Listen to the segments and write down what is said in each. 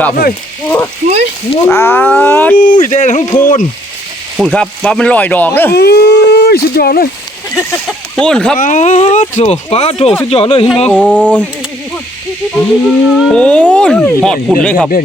ครับผมเฮ้ยอ่าอุ้ยแดงทั้งโพนพุ่นครับว่ามันลอยดอกเด้อเอ้ยสุดยอดเลยพุ่นครับปาดโถปาดโถสุดยอดเลยเห็นไหมโอ้ยโอ้ยหอดพุ่นเลยครับแดง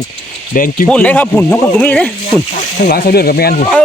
แดงจิ้มพุ่นได้ครับพุ่นทั้งพุ่นก็มีเด้อพุ่นข้างหลังเขาเดือดกับแมนพุ่นเอ้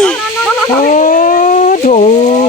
ยปาดโถ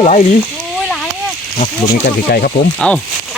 หลายดีโอ้ยหลายเลยอะลงนี้กันไกลๆครับผมเอา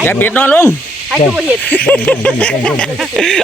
อย่าเบ็ดนอนลงใครคือบ่เห็ด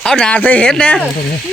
เอาหนาใส่เห็ดนะ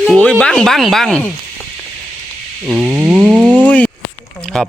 โอ้ยบังบังบังโอ้ยครับ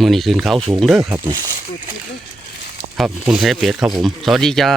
มือนี้ขึ้นเขาสูงเด้อครับนี่ครับคุณแพ้เป็ดครับผม สวัสดีจ้า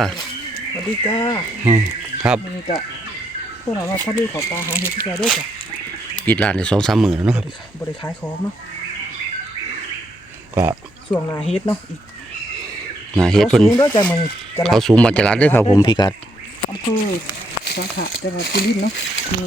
สวัสดีจ้าอืมครับวันนี้ก็พวกเราว่าถ้าดูขอปลาหาเห็ดที่แกด้วยจ้ะปิดร้านในสองสามหมื่นแล้วเนาะครับบริขายของเนาะก็ช่วงหนาเฮ็ดเนาะอีกห นาเฮ็ดเพิ่นขาสูงด้วยจ้ะมึงจะเขาสูงบันจรัดเด้อครับผมพิกัด อำเภอสังขะจังหวัดสุรินทร์เนาะนี่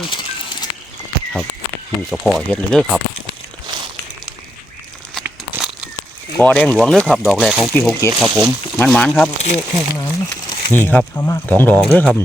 ครับนี่ก็พอเฮ็ดเลยเด้อครับกอแดงหลวงเด้อครับ ดอกแรกของปีหกเกตครับ ผมมันมันๆครับ เละแข่งน้ำเนาะนี่ครับเอามากสองดอกเด้อครับ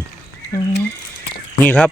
อืมนี่ครับ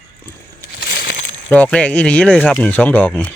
ดอกแรกอีหลีเลยครับ นี่สองดอกนี่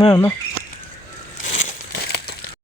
งามเนาะ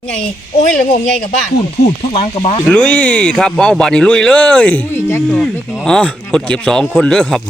ใหญ่โอ้ยละงงใหญ่กับบ้านพูดพูดทุกหล้างกระบะลุยครับเอาบาดนี่ลุยเลยอุ้ยแจ็คดอกเลยพี่อ๋อคนเก็บสองคนเด้อครับ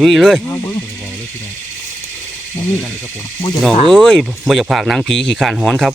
ลุยเลยเอาเบิ้งบ่อยากน้องฝากเอ้ยบ่อยากพากหนังผีขี่ขานหอนครับ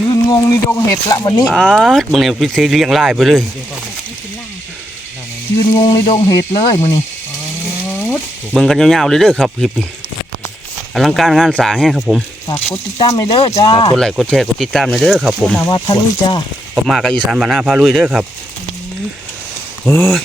ยืนงงในดงเห็ดละวันนี้อาดมึงเนี่ยพิเศษเลี้ยงไล่ไปเลย ยืนงงในดงเห็ดเลยมื้อนี้เบิ่งกันยาวๆเลยเด้อครับคลิปนี้ อลังการงานสร้างแห้งครับผมฝากกดติดตามให้เด้อจ้าฝากกดไลค์กดแชร์กดติดตามเลยเด้อครับผมนาว่าทะลุจ้าก็มากับอีสานบ้านนาพาลุยเด้อครับเฮ้ย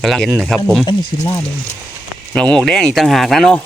กำลังเห็นนะครับ ผมอันนี้สิล่าเลยเรางอกแดงอีกต่างหากนะเนาะ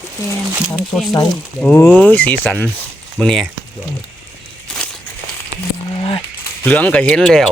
น้ำสดใสโอ้ยสีสันมึงเนี่ยเหลืองก็เห็นแล้ว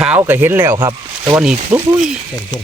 ขาวก็เห็นแล้วครับ แต่ว่านี่อุ้ยแดงจง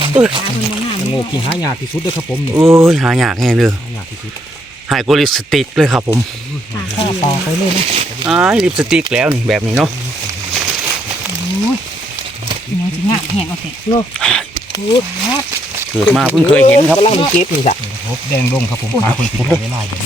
ตาเพิ่นบ่งามโง่กี่หายากที่สุดเด้อครับผมนี่โอ้ยหายากแห้งเด้อหายากที่สุด หายกว่าลิปสติกเลยครับ ผมข้าปลาไปเลยนะอ้ายลิปสติกแล้วนี่แบบนี้เนาะยังสิงาแห้งเอาเถอะเกิดมาเพิ่งเคยเห็นครับกำลังเก็บนี่จ้ะครับแดงลงครับผมขาคนติดไว้ไล่เลย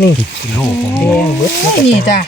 นี่กิโลของแดงเบิดนี่จ้ะ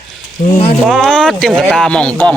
มาดูป๊อดเต็มกระตามองกล้อง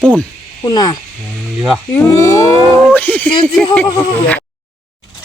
ปูนคุณน่ะ เยอะเจ้าเจ้า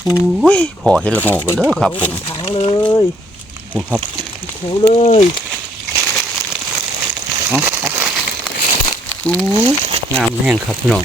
อุ้ยพอเห็นละโงกแล้วเด้อครับผมถังเลยคุณครับแถวเลยอุ้ยงามแห้งครับพี่น้อง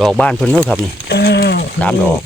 ดอกบ้านเพิ่นเด้อครับนี่อ้าวสามดอก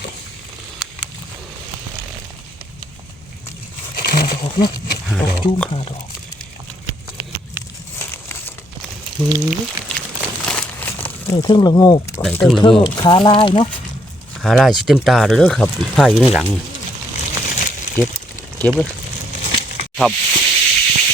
ห้าดอกเนาะห้าดอดกอกจุ้มห้าดอกเออเทิงละโงกเออเทิงขาลายเนาะขาลายสิเต็มตาเลยเด้อครับผ้าอยู่ในหลัง เก็บ เก็บเลยครับ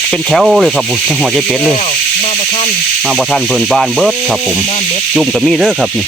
เป็นแถวเลยครับผมหัวใจเป็ดเลย มาประทันมาบ่ทันเพิ่นบ้านเบิดครับ ผมบ้านเบิดจุ่มกับมีเด้อครับนี่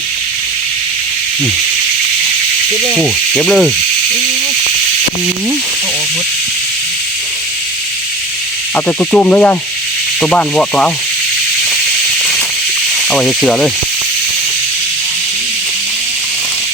เก็บเลยโอ้เก็บเลยเอาออกหมดเอาแต่ตัวจุ่มเลยยายตัวบ้านบ่ตัวเอาเอาไว้ให้เสือเลย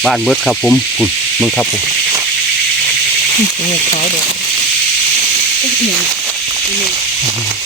บ้านเบิดครับผมคุณมึงครับผมโงกขาวดอก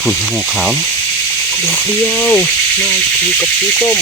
คุณหัวขาวดอกเดียวมาคุยกับสีส้ม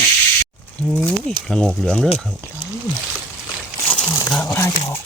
โอ้ยละโงกเหลืองเด้อครับขาวลายดอก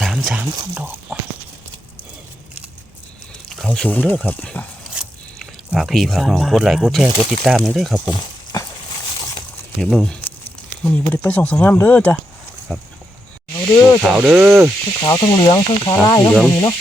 สามสามดอก เขาสูงเด้อครับฝากพี่ฝากน้องกดไลค์กดแชร์กดติดตามหน่อยเด้อครับผมเดี๋ยวมึง มันนี่บ่ได้ไปส่องสงงามเด้อจ้ะครับเอาเด้อจ้ะขาวเด้อทั้งขาวทั้งเหลืองทั้งขาลายขาวเนาะเหลืองมันนี่เนาะ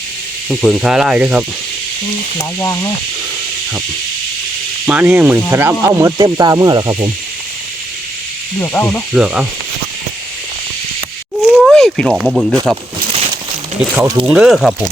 เพิ่งเผิงคาไล่เด้อครับอืมหลายอย่างเนาะมานแห้งมือนี่ขนาดเอาเอาเหมือนเต็มตาเมื่อหรอครับ ผมเลือกเอาเนาะเลือกเอาอุ้ยพี่น้องมาเบิ่งเด้อครับเห็ดเขาสูงเด้อครับ ผม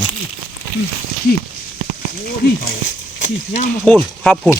ย่างมาพุ่นครับพุ่น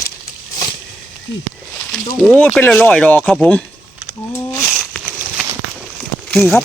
โอ้ยเป็นร้อยๆดอกครับผมโอ้ นี่ครับ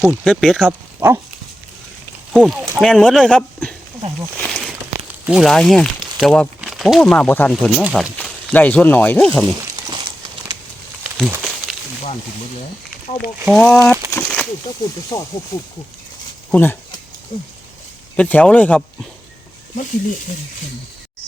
พุ่นเฮ็ดเป็ดครับ เอ้าพุ่นแม่นเหมือนเลยครับได้บ่อู้หลายแห้งแต่ว่าโอ้มาบ่ทันเพิ่นเนาะครับ ได้ส่วนหน่อยเด้อครับนี่บ้านถึงหมดแล้วเอาบอกพอดพูดก็พูดไปสอดพูดพูดพูดคุณน่ะเป็นแถวเลยครับมันสิเละเลย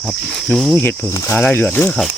ครับหนูเห็ดเผิงขาลายเลือดเด้อครับ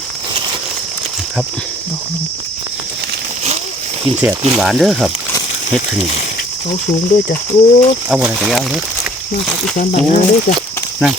ครับดอกนึง กินแสบกินหวานเด้อครับเห็ดชนิดเขาสูงด้วยจ้ะโอ้เอาอะไรก็เอาเด้อมาจากอีสานบ้านนาด้วยจ้ะนั่น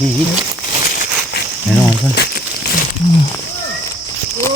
นี่นี่แน่นอนเพิ่นโอ้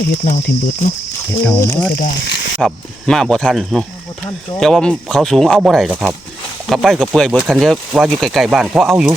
ยเฮ็ดเนาถิ่มเบิดเนาะเห็ดเน่าโอ้ยเมื่อเสียดายครับมาบ่ทันเนาะเอาบ่ทันจ้อแต่ว่าเขาสูงเอาบ่ได้หรอกครับกระไปกับเปื่อยเบิดคันเดียวว่าอยู่ใกล้ๆบ้านเพราะเอาอยู่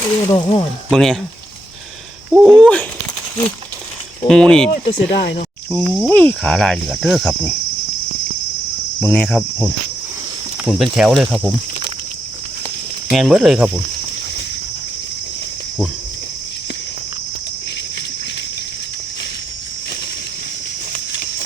โอ้ยดอกอ่อนเบิ่งเนี่ยโอ้ย หมูนี่โอ้ยแต่เสียดายเนาะโอ้ยขาลายเหลือดเด้อครับนี่เบิ่งเนี่ยครับหุ่นหุ่นเป็นแถวเลยครับผมแมนเบิดเลยครับผมหุ่น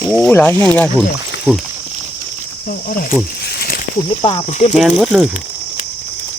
โอ้ยหลายแห้งยายหุ่นหุ่นเอาอะไรฝุ่นฝุ่นในป่าฝุ่นเต็มแมนเบิดเลยหุ่น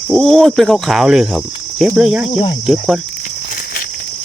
โอ้ยเป็นขาวๆเลยครับ เก็บเลยยายเก็บเก็บก่อน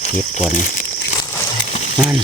เก็บก่อน นั่น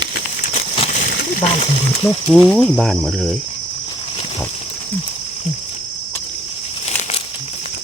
บ้านถิ่มเบิดเนาะโอ้ยบ้านหมดเลย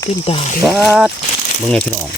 เต็มตาเลยฟาดเบิ่งไงพี่น้อง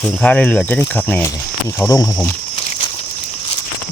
ถึงค่าได้เหลือจะได้คักแน่เลยนี่เขาดงครับผม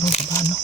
น้องกลับบ้านเนาะ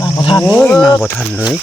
มาบ่ทันโอ้เลยยมาบ่ทันเลย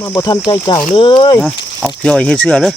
มาบ่ทันใจเจ้าเลยนะเอาย่อยเฮ็ดเสื้อเลย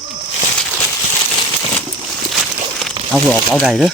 เอาออกเอาใดเลย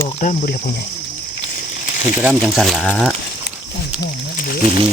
ดอกด้ามบ่ได้พ่อใหญ่ ถึงจะร่ำจังสันหลาแห้งนะเด้อนี่นี่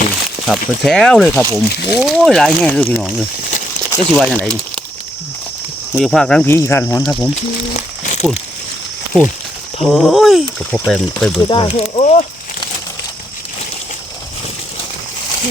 นี่ครับเป็นแถวเลยครับผม โอ้ยหลายแง่เลยพี่น้องเลยจะสิว่าจังไดนี่มือภาคทั้งผีขี้คันหอนครับผมพูนพูนโอ้ยก็พอไปไปเบิเสีดยดายเลยแห้งโอ้ย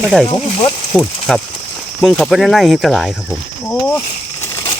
ไม่ได้ผมเบิดพูนครับเบิ่งเข้าไปในในเห็นแตะหลายครับผมโอ้ย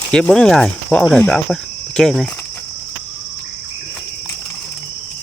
เก็บเบิ้งยายพอเอาได้ก็เอาไปไปแกล้งเลย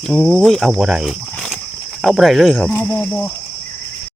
โอ้ยเอาบ่ได้เอาบ่ได้เลยครับบ่บ่บ่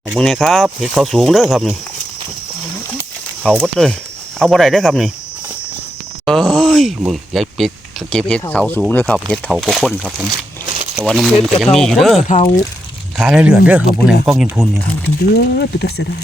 เอาเบิ่งเนี่ยครับเห็ดเขาสูงเด้อครับนี่เขาวัดเลย เอาบ่ได้เด้อครับนี่เอ้ยมึงยายเป็ดเก็บเห็ดเขาสูงเด้อครับเห็ดเถาก็คนครับผมแต่ว่าน้ำมันก็ยังมีอยู่เด้อเทาขาเลยเลือดเด้อครับพวกนี้กล้องยินพุนเนี่ยเทาถึงเด้อตัวเสียดาย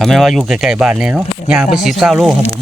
ทำไมว่าอยู่ใกล้ๆบ้านเนี่ยเนาะย่างไปสิบเก้าโลครับผม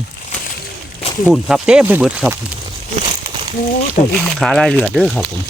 พุ่นครับเต็มไปเบิดครับ โอ้ยตัวอีกขาลายเลือดเด้อครับผม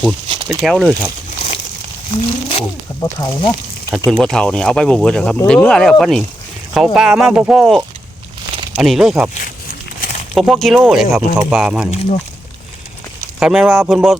พุ่นเป็นแถวเลยครับกับบ่เทาเนาะท่านเพิ่นบ่เท่านี่เอาไปบ่เบิดอะครับได้เมื่อแล้วปะนี่ เขาปลามาบ่พออันนี้เลยครับบ่พอกิโลเลยครับ เขาปลามานี่เนาะคันแม่นว่าเพิ่นบ่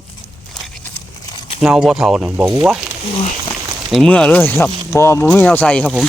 เงาบ่เท่านั่นบอกว่าในเมื่อเลยครับเพอบ่มีแนวใส่ครับผม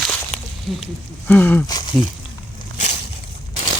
นี่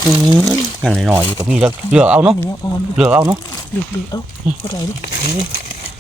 อืมอย่างน้อยๆอยู่ก็มีแล้วเลือกเอาเนาะเนื้ออ่อนเลือกเอาเนาะเลือกๆเอ้าเท่าไหร่ดิ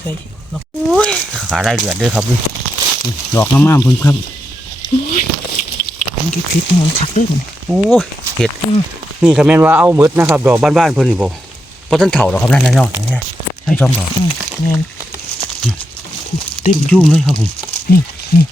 ใส่เนาะขาได้เลือดเด้อครับนี่นี่ดอกงามๆเพิ่นครับมันเก็บพิษมันชักเลยมันโอ้ยเห็ดนี่คำแม่นว่าเอาเบิดนะครับ ดอกบ้านๆเพิ่นนี่บ่เพราะท่านเถ่าดอกครับนั่นๆเนาะนี่ใช่ช่องดอกอืมแม่นเต็มยุ่งเลยครับผมนี่นี่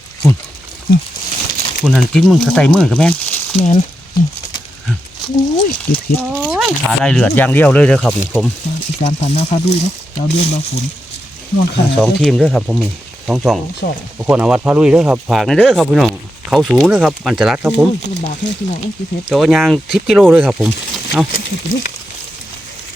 คุณหันกินมึงกระใส่มือกับแม่นแม่น นี่โอ้ยเก็บพิษขาได้เลือดอย่างเดียวเลยเด้อครับนี่ผมมาอีกสามพันหน้าพาด้วยเนาะเราเดือนเราฝนนอนขาสองทีมเด้อครับผมนี่สองช่องสองทุกคนเอาวัดพาลุยเด้อครับผากในเด้อครับพี่น้องเขาสูงเด้อครับอันจรัดครับผมลำบากให้พี่น้องเอ้ยพี่เพชรตัวยางสิบกิโลเลยครับผมเอา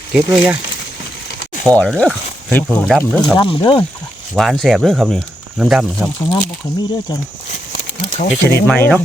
เก็บเลยยายพอแล้วเด้อเฮ้ยเพิ่งดำเด้อครับดำเด้อหวานแสบเด้อครับนี่น้ำดำคสรัอบงสงามบ่เคยมีเด้อจังเฮ็ดชนิดใหม่เนาะ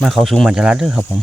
มาเขาสูงมันจรัดเด้อครับผม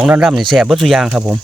ของดำๆนี่แสบเบิดสุอยางครับผม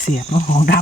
เสียบเนาะของด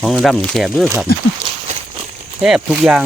ของดำนี่แสบเด้อครับแสบทุกอย่าง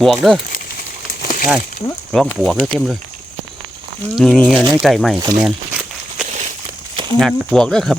ปวกเด้อใช่ร้องปวกเด้อเต็มเลยำนี่นี่เนื้อใจใหม่สแมนงัดปวกเด้อครับ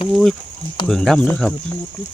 อุ้ยเพิ่งดำเด้อครับเกิบูดด้วย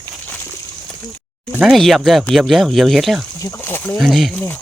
นั่นนะเหยียบแล้วเหยียบแล้วเหยียบเห็ดแล้วเฮ็ดออกแล้วอันนี้แล้ว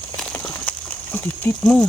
ติดติดมือ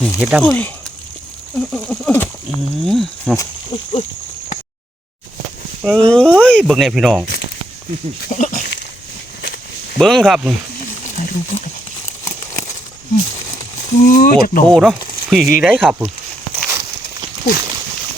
นี่เห็ดดำโอ้ยอืมเอาเอ้ยเบิ่งแน่พี่น้อง เบิ่งครับนี่ถ่ายรูปด้วยโคตรโคเนาะพี่อีกได้ครับผม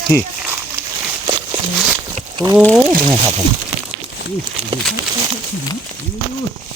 พี่โอ้ยเป็นไงครับผม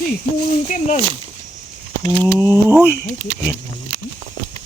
นี่มูเต็มเลย โอ้ยเห็ด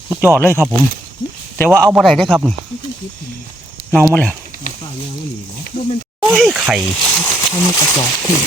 สุดยอดเลยครับผม แต่ว่าเอาบ่ได้ได้อครับนี่เน่ามาแล้วโอ้ยไข่มันกระจอกที่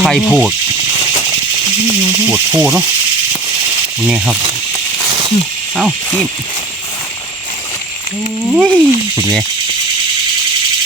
ไข่โพดโพดโพดเนาะนี่ครับเอ้าจิ้มโอ้ยสุดไง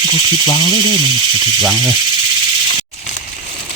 บ่คิดหวังเลยเด้อมึงผิดหวังเลย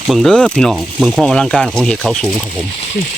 เบิ่งเด้อพี่น้องเบิ่งความอลังการของเห็ดเขาสูงครับผม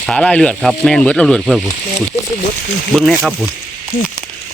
ขาลายเลือดครับแม่นเบิดเราเลือดเพื่อนผมเต็มไปหมดเบิ่งแน่ครับผม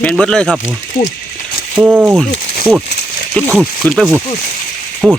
แม่นเบิดเลยครับผมพูดพูดพูดจุดคุณขึ้นไปพูดพูด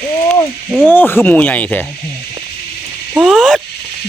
โอ้ยโอ้คือหมูใหญ่แท้ป๊ด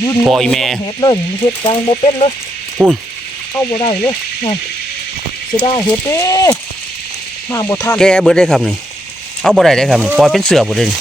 ยืนปล่อยแม่เฮ็ดเลยมันเฮ็ดจังบ่เป็นเลยพูดเอาบ่ได้เลยนั่นเสียดายเฮ็ดเด้มาบ่ทันแกเบิดได้ครับนี่เอาบ่ได้ได้ครับนี่ปล่อยเป็นเสือบ่ได้นี่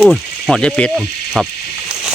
พูดหอดได้เป็ดพูดครับ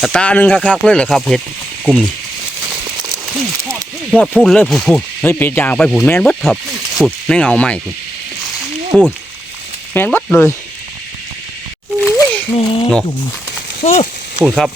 กระตาหนึ่งคักๆเลยเหรอครับเห็ดกลุ่มนี้หอดพูดเลยพูดพูดเฮ้ยเป็ดยางไปพูดแม่นเบิดครับพูดในเงาไม้พูดพูดแม่นเบิดเลยแม่เนาะจุ่มเออพูดครับ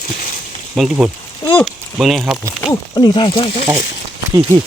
เบิ่งที่พูดเออเบิ่งนี่ครับพูดอู้อันนี้ได้ได้ได้พี่พี่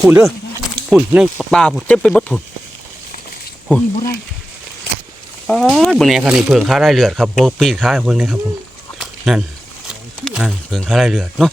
พูดเด้อพูดในป่าพูดเต็มไปเบิดพูดนี่บ่ได้ อ๋อเบิ่งนี่ครับนี่เพิ่งค้าได้เลือดครับพวกปีนค้าเพิ่งนี่ครับผมนั่นนั่นเพิ่งค้าได้เลือดเนาะ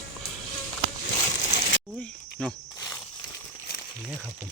เนาะนี่ครับผม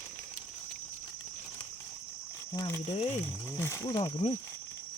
งามอยู่เด้อู้ดอกก็มี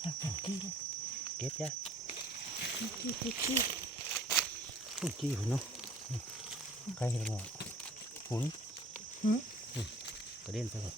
นั่นๆที่เก็บยาที่ที่ที่พูดจี้หุ่นเนาะใครเห็นหมดหุ่นกระเด็นไปหมด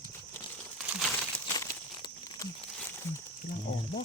กำลังออกบ่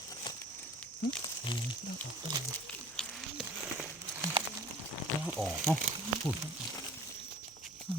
กำลังออกเนาะ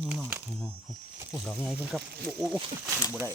นี่เนาะอ๋อพูดดอกไงเพิ่นครับโอ้โหบ่ได้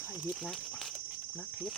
ไข่เฮ็ดนะนักเฮ็ด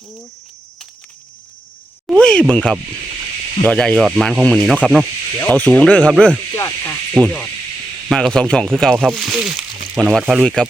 โอ้ยอุ้ยเบิ่งครับยอดใหญ่ยอดหมันของมื้อนี้เนาะครับเนาะเขาสูงเด้อครับเด้อยอดค่ะคุณมากับสองช่องคือเก่าครับวรรณวัฒน์พาลุยครับ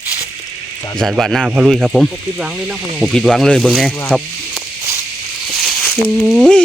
สารบ้านหน้าพาลุยครับผมบ่ผิดหวังเลยนะพ่อใหญ่ผมผิดหวังเลยเบิ่งแน่ครับอุ้ย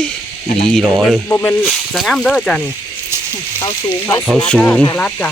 อีหลีอีหลอเลย บ่แม่นจะงามเด้อจ้ะนี่เขาสูงเขาสูงสลัดจ้ะ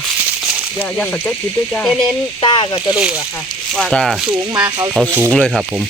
อย่าอย่าเข้าใจผิดด้วยจ้ะเน้นๆตาก็จะรู้ละค่ะว่าตาสูงมาเขาเขาสูงเลยครับ ผม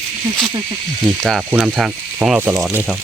นี่ตาผู้นำทางของเราตลอดเลยครับ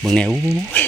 เบิ่งแน่อู้ย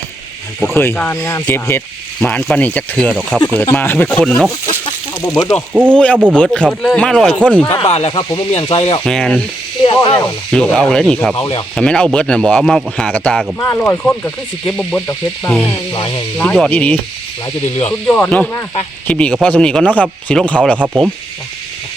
บ่เคย การงานเก็บเห็ดหมานปานนี้จักเทือดอกครับ เกิดมาเป็นคนเนาะเอา บ่เบิดเนาะอุ้ยเอาบ่เบิดครับ มาร้อยคนกลับบ้านแล้วครับ ผมบ่มีอันใส่แล้วแม่นเลือกเอาเลือกเอาเลยนี่ครับเอาแล้วถ้าแม่นเอาเบิดน่ะบ่เอามาหากระตากับมาลอยคนก็คือสิเก็บบ่เบิดดอกเฮ็ดบ้าอืมหลายแห่งสุดยอดอีหลีหลายจะได้เลือกสุดยอดเลยมาคลิปนี้ก็พอสำนีก่อนเนาะครับสิลงเขาแล้วครับ ผม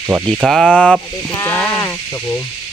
สวัสดีครับสวัสดีค่ะครับผม